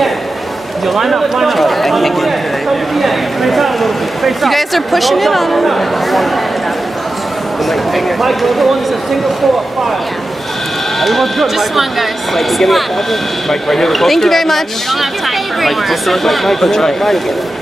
You line up, line up. You guys are pushing it on him. Mike, we're the ones that Singapore file. Everyone's good, Just one, guys. Mike, right here, the Thank you very much. We don't have time for Mike, more. poster.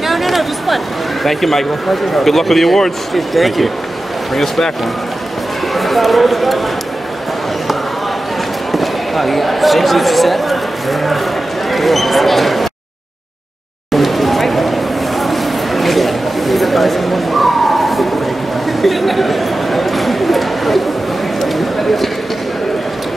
No, no, no, just one. Thank you, Michael. Good luck with the awards. Thank you. Bring us back, man. Oh, you six weeks set?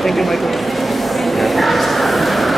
Thank you, Michael.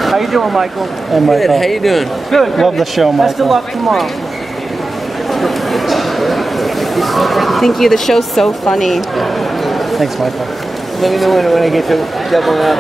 How you doing, Michael? Good, how you doing? Good. Love the show, Michael. Best of luck tomorrow. Thank you. The show's so funny. Thanks, Michael. Let me know when, when I get to doubling up.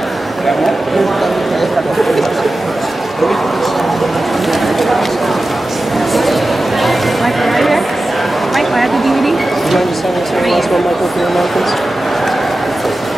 97, so the Michael Greer Mountains.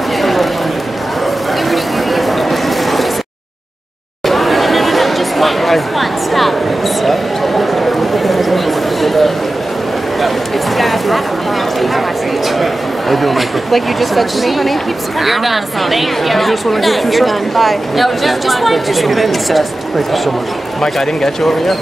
No, no, no, just one, just one, stop. Michael? Like you just said to me, honey? You're done. Thank you. You just want to You're done. Bye. No, just, just one. Just one. Thank you so much. Mike, I didn't get you over yet.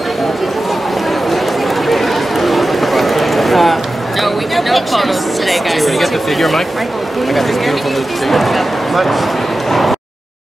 Uh, no, we have no photos today, guys. Can you get the figure, Mike? I got this beautiful new figure.